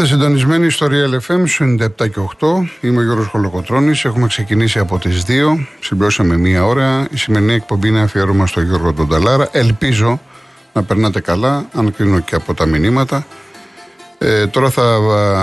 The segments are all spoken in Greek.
Είστε συντονισμένοι στο Real FM 97 και 8. Είμαι ο Γιώργος Χολοκοτρώνης. Έχουμε ξεκινήσει από τις 2. Συμπληρώσαμε μία ώρα. Η σημερινή εκπομπή είναι αφιέρωμα στο Γιώργο Ντονταλάρα. Ελπίζω να περνάτε καλά, αν κρίνω και από τα μηνύματα. Ε, τώρα θα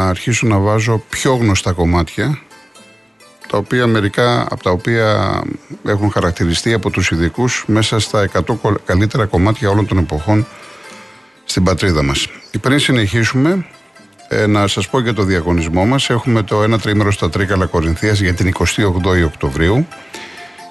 αρχίσω να βάζω πιο γνωστά κομμάτια, τα οποία μερικά από τα οποία έχουν χαρακτηριστεί από τους ειδικούς μέσα στα 100 καλύτερα κομμάτια όλων των εποχών στην πατρίδα μας. Πριν συνεχίσουμε, ε, να σας πω για το διαγωνισμό μας. Έχουμε το ένα τρίμερο στα Τρίκαλα Κορινθίας για την 28η Οκτωβρίου.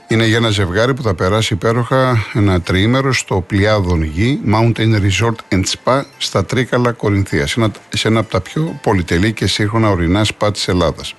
Είναι για ένα ζευγάρι που θα περάσει υπέροχα ένα τριήμερο στο Πλιάδον Γη Mountain Resort and Spa στα Τρίκαλα Κορινθίας. Σε ένα από τα πιο πολυτελή και σύγχρονα ορεινά σπα της Ελλάδας.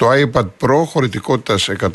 Το iPad Pro χωρητικότητα 128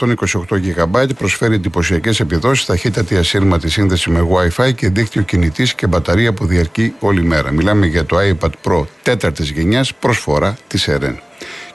GB προσφέρει εντυπωσιακές επιδόσεις, ταχύτατη ασύρματη σύνδεση με Wi-Fi και δίκτυο κινητής και μπαταρία που διαρκεί όλη μέρα. Μιλάμε για το iPad Pro τέταρτης γενιάς προσφορά της ΕΡΕΝ.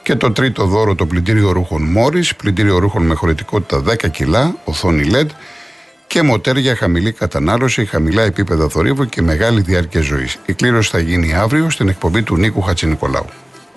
Και το τρίτο δώρο το πλυντήριο ρούχων Morris, πλυντήριο ρούχων με χωρητικότητα 10 κιλά, οθόνη LED και μοτέρ για χαμηλή κατανάλωση, χαμηλά επίπεδα θορύβου και μεγάλη διάρκεια ζωής. Η κλήρωση θα γίνει αύριο στην εκπομπή του Νίκου Χατσινικολάου.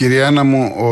Κυρία Άννα μου, ο,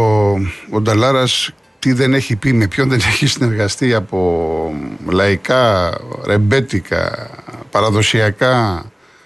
ο Νταλάρας τι δεν έχει πει, με ποιον δεν έχει συνεργαστεί από λαϊκά, ρεμπέτικα, παραδοσιακά,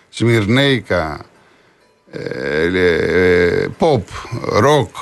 σμυρνέικα, ε, ποπ, ροκ,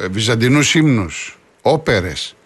ε, βυζαντινούς ύμνους, όπερες.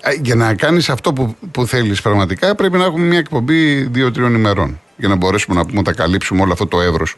Ε, για να κάνεις αυτό που, που θέλεις πραγματικά πρέπει να έχουμε μια εκπομπή δύο-τριών ημερών για να μπορέσουμε να πούμε, να τα καλύψουμε όλο αυτό το εύρος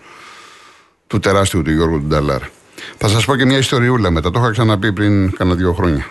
του τεράστιου του Γιώργου Νταλάρα. Θα σας πω και μια ιστοριούλα μετά. Το είχα ξαναπεί πριν κάνα δύο χρόνια.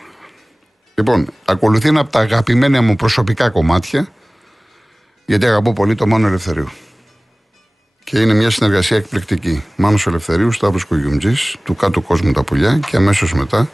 Λοιπόν, ακολουθεί ένα από τα αγαπημένα μου προσωπικά κομμάτια, γιατί αγαπώ πολύ το Μάνο Ελευθερίου. Και είναι μια συνεργασία εκπληκτική. Μάνος Ελευθερίου, Σταύρος Κογιουμτζής, του κάτω κόσμου τα πουλιά και αμέσως μετά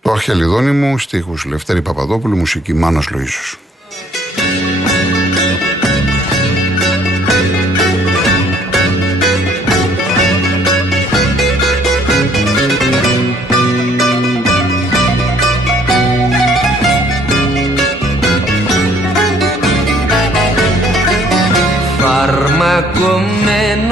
το αρχιαλιδόνι μου, στίχους Λευτέρη Παπαδόπουλου, μουσική Μάνος Λοΐζος.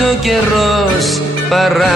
Ο καιρός παραμονεύει.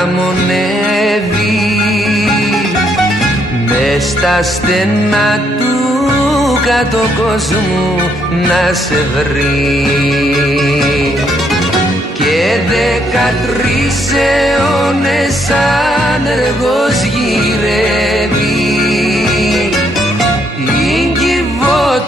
Μες στα στενά του κάτω κόσμου να σε βρει. Και δεκατρεις αιώνες άνεργος γυρεύει.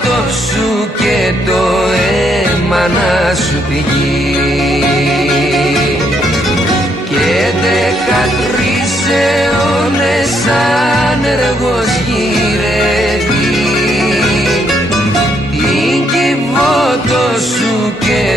Το σου και το αίμα να σου πηγεί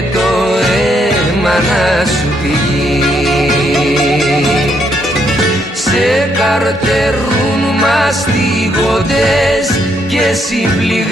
και το αίμα να σου πηγεί σε καρτερούν μαστιγωτές και συμπληγάτες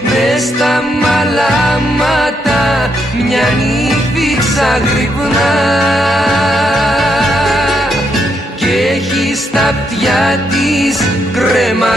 μες στα μαλάματα μια νύφη ξαγρυπνά. Και έχεις στα αυτιά της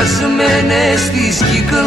κρεμασμένες τις κυκλάδες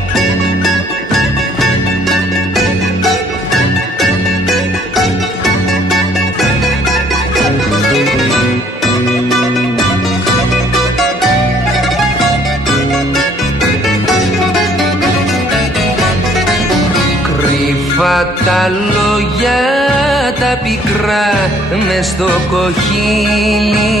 στο κοχύλι.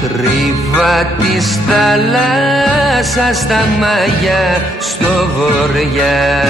Κρύβα της θάλασσα στα μάγια στο βοριά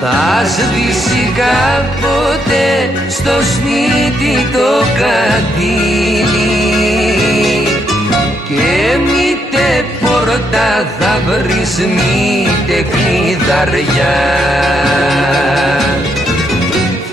θα σβήσει κάποτε στο σπίτι το κατήλι και μήτε πόρτα θα βρεις μήτε κλειδαριά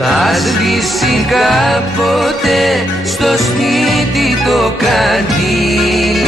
θα σβήσει κάποτε στο σπίτι το κατήλι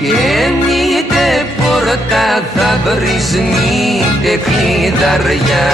και μήτε πόρτα θα βρεις μήτε κλειδαριά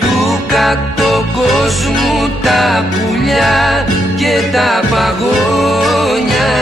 του κάτω κόσμου τα πουλιά και τα παγόνια.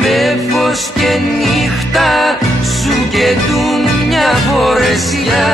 Με φως και νύχτα σου καιτούν μια φορεσιά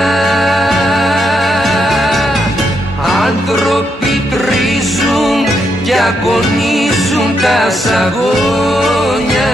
άνθρωποι τρίζουν και αγωνίζουν τα σαγόνια.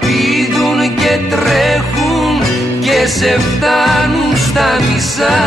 Πήδουν και τρέχουν και σε φτάνουν στα μισά.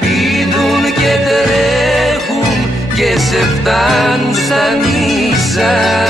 Πήδουν και τρέχουν και σε φτάνουν στα μισά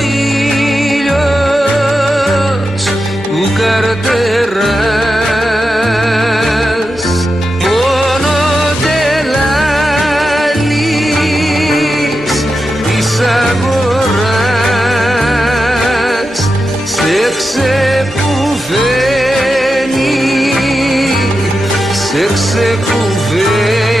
σε ξεκουβαίνει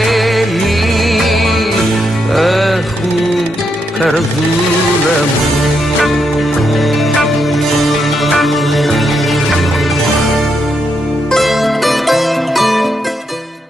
αχ καρδούλα μου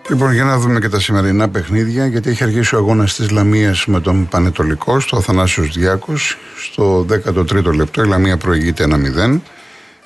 Λοιπόν, για να δούμε και τα σημερινά παιχνίδια, γιατί έχει αρχίσει ο αγώνας της Λαμίας με τον Πανετολικό στο Αθανάσιος Διάκος. Στο 13ο λεπτό η Λαμία προηγείται 1-0.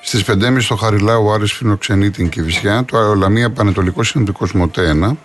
Στις 5.30 στο Χαριλάου, ο Άρης φιλοξενεί την Κυβισιά. Το Λαμία Πανετολικό είναι το Κοσμοτέ 1.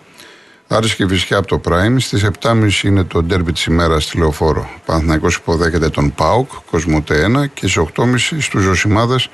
Άρης και Βυσιά από το Prime. Στις 7.30 είναι το ντέρμπι της ημέρας στη Λεωφόρο. Παναθυναϊκό υποδέχεται τον Πάουκ, Κοσμοτέ 1. Και στις 8.30 στους Ζωσιμάδες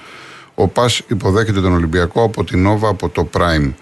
ο Πα υποδέχεται τον Ολυμπιακό από την Νόβα από το Prime.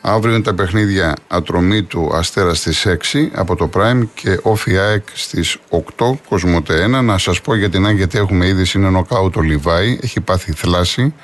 Αύριο είναι τα παιχνίδια ατρομή του Αστέρα στις 6 από το Prime και Όφι ΑΕΚ στις 8 Κοσμοτέ 1. Να σας πω για την ΑΕΚ γιατί έχουμε ήδη είναι νοκάου το Λιβάη, έχει πάθει θλάση.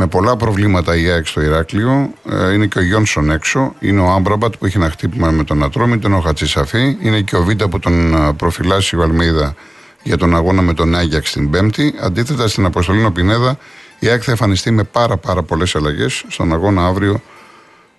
Με πολλά προβλήματα η ΑΕΚ στο Ηράκλειο. Ε, είναι και ο Γιόνσον έξω. Είναι ο Άμπραμπατ που έχει ένα χτύπημα με τον Ατρόμητο. Είναι ο Χατσισαφή. Είναι και ο Βίτα που τον ε, προφυλάσσει ο Αλμίδα για τον αγώνα με τον Άγιαξ την Πέμπτη. Αντίθετα στην Αποστολή Πινέδα, η ΑΕΚ θα εμφανιστεί με πάρα, πάρα πολλές αλλαγές στον αγώνα αύριο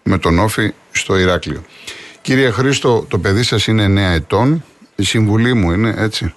με τον Όφη στο Ηράκλειο. Κύριε Χρήστο, το παιδί σας είναι 9 ετών. Η συμβουλή μου είναι έτσι.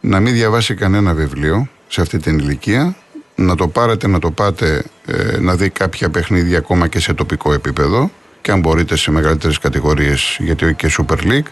Να μην διαβάσει κανένα βιβλίο σε αυτή την ηλικία. Να το πάρετε, να το πάτε ε, να δει κάποια παιχνίδια ακόμα και σε τοπικό επίπεδο και αν μπορείτε σε μεγαλύτερες κατηγορίες γιατί και Super League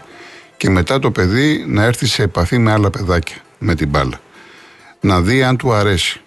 και μετά το παιδί να έρθει σε επαφή με άλλα παιδάκια με την μπάλα. Να δει αν του αρέσει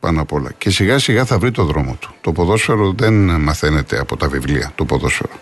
πάνω απ' όλα. Και σιγά σιγά θα βρει το δρόμο του. Το ποδόσφαιρο δεν μαθαίνεται από τα βιβλία, το ποδόσφαιρο.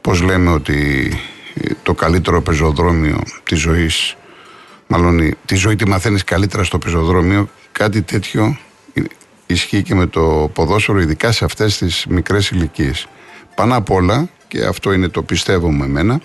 Πώς λέμε ότι το καλύτερο πεζοδρόμιο της ζωής, μάλλον τη ζωή τη μαθαίνεις καλύτερα στο πεζοδρόμιο, κάτι τέτοιο ισχύει και με το ποδόσφαιρο, ειδικά σε αυτές τις μικρές ηλικίες. Πάνω απ' όλα, και αυτό είναι το πιστεύω με εμένα,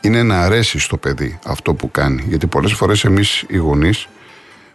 είναι να αρέσεις στο παιδί αυτό που κάνει. Γιατί πολλές φορές εμείς οι γονείς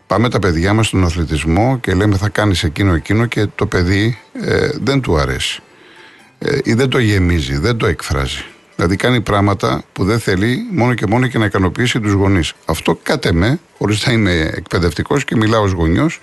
Πάμε τα παιδιά μας στον αθλητισμό και λέμε θα κάνεις εκείνο εκείνο και το παιδί ε, δεν του αρέσει. Ε, ή δεν το γεμίζει, δεν το εκφράζει. Δηλαδή κάνει πράγματα που δεν θέλει μόνο και μόνο και να ικανοποιήσει τους γονείς. Αυτό κάτε με, χωρίς να είμαι εκπαιδευτικός και μιλάω ως γονιός,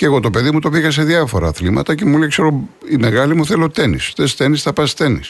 και εγώ το παιδί μου το πήγα σε διάφορα αθλήματα και μου λέει: Ξέρω, η μεγάλη μου θέλω τέννη. Θες τέννη, θα πας τέννη.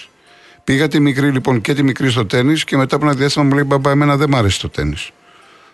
Πήγα τη μικρή λοιπόν και τη μικρή στο τέννη και μετά από ένα διάστημα μου λέει: Μπαμπά, εμένα δεν μ' αρέσει το τέννη.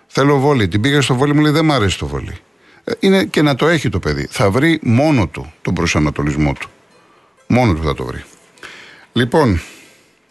Θέλω βόλη. Την πήγα στο βόλη, μου λέει δεν μ' αρέσει το βόλη. Ε, είναι και να το έχει το παιδί. Θα βρει μόνο του τον προσανατολισμό του. Μόνο του θα το βρει. Λοιπόν,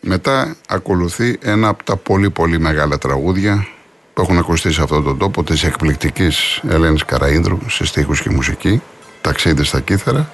μετά ακολουθεί ένα από τα πολύ πολύ μεγάλα τραγούδια που έχουν ακουστεί σε αυτόν τον τόπο της εκπληκτικής Ελένης Καραΐνδρου σε στίχους και μουσική, ταξίδι στα κύθαρα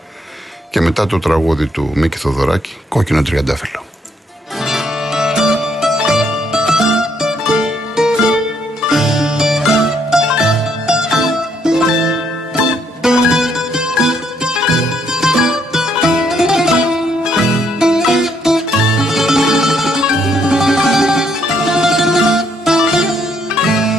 και μετά το τραγούδι του Μίκη Θοδωράκη, Κόκκινο Τριαντάφυλλο.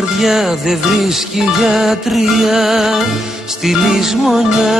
Καρδιά δεν βρίσκει γιατρία στη λησμονιά.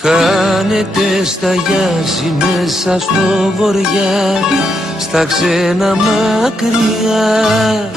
Χάνεται στα γιάζι μέσα στο βοριά στα ξένα μακριά.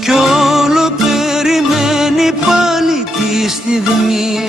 Κι όλο περιμένει πάλι τη στιγμή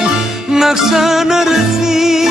να ξαναρθεί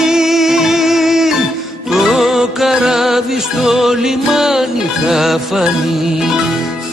καράβι στο λιμάνι θα φανεί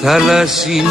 θαλασσινό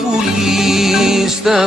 πουλί στα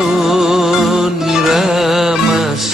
όνειρά μας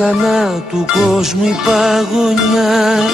ξανά του κόσμου η παγωνιά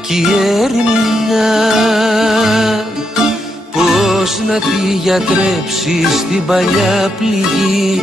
κι η ερμηνεία Πώς να τη γιατρέψεις στην παλιά πληγή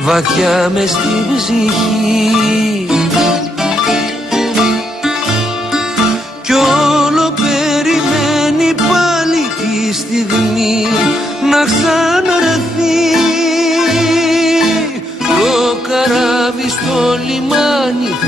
βαθιά μες στην ψυχή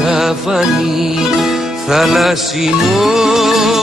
λιμάνι θα φανεί θαλασσινό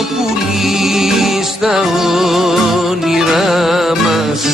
πουλί στα όνειρά μας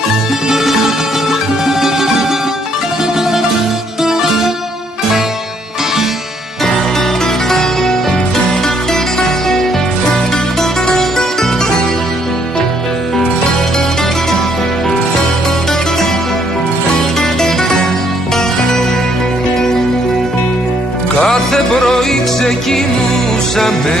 πρωί ξεκινούσαμε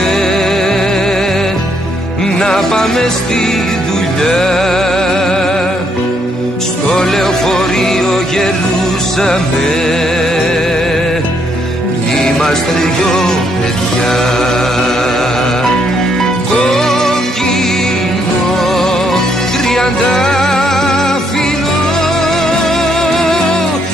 να πάμε στη δουλειά. Στο λεωφορείο γελούσαμε. Είμαστε δυο παιδιά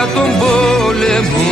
για τον πόλεμο.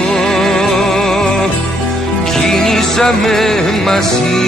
Κινήσαμε μαζί.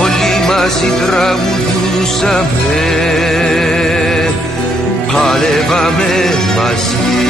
Όλοι μαζί τραγουδούσαμε. Παλεύαμε μαζί.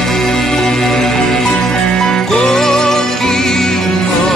Κόκκινο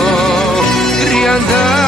τριάντα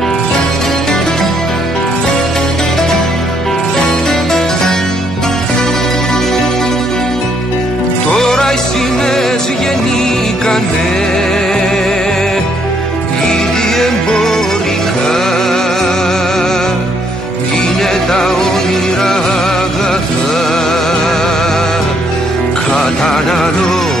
가다나도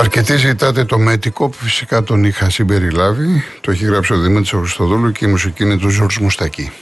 Αρκετοί ζητάτε το μετικό που φυσικά τον είχα συμπεριλάβει. Το έχει γράψει ο Δημήτρης Χριστοδούλου και η μουσική είναι του Ζόρς Μουστακή.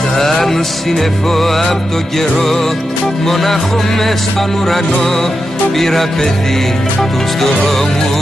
Σαν σύννεφο από τον καιρό μονάχο μες στον ουρανό πήρα παιδί τους δρόμους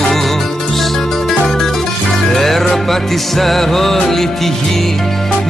Περπάτησα όλη της γη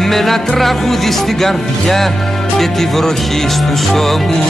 με ένα τραγούδι στην καρδιά και τη βροχή στους ώμους.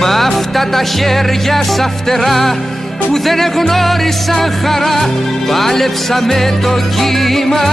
Μα αυτά τα χέρια σα φτερά που δεν εγνώρισαν χαρά πάλεψα με το κύμα.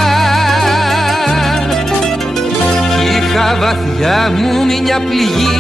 Είχα βαθιά μου μια πληγή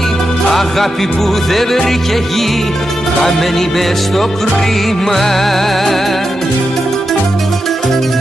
αγάπη που δεν βρήκε γη Χαμένη μες στο κρίμα.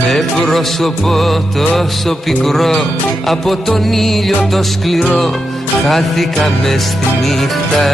Με πρόσωπο τόσο πικρό Από τον ήλιο το σκληρό Χάθηκα μες στη νύχτα.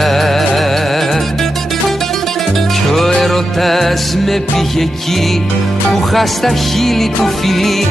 Κι ο ερωτάς με πήγε εκεί Που είχα στα χείλη του φιλί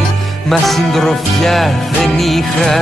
Μα συντροφιά δεν είχα.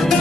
Με την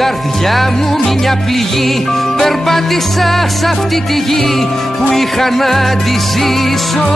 καρδιά μου μια πληγή. Περπάτησα σε αυτή τη γη Που είχα να τη ζήσω.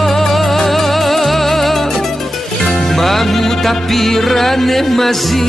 Μα μου τα πήρανε μαζί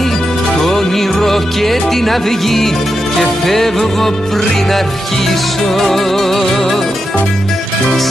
Το όνειρο και την αυγή Και φεύγω πριν αρχίσω.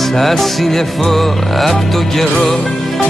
Σαν σύννεφο απ' το καιρό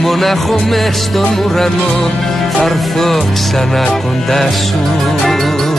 Μονάχο μες στον ουρανό Θα έρθω ξανά κοντά σου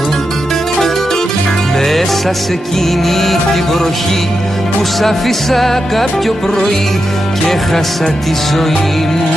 Μέσα σε εκείνη τη βροχή Που σ' άφησα κάποιο πρωί Και έχασα τη ζωή μου.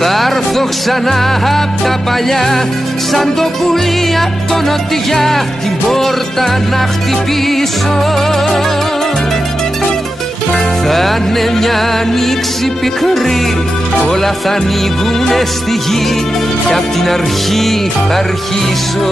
Θα έρθω ξανά απ' τα παλιά Σαν το πουλί απ' το νοτιά Την πόρτα να χτυπήσω Θα είναι μια ανοίξη πικρή Όλα θα ανοίγουνε στη γη. Και απ' την αρχή θα αρχίσω.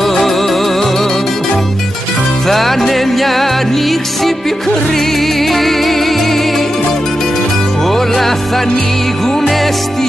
Θα είναι μια ανοίξη πικρή. Όλα θα ανοίγουνε στη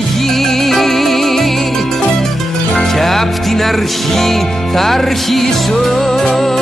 κι απ' την αρχή θα αρχίσω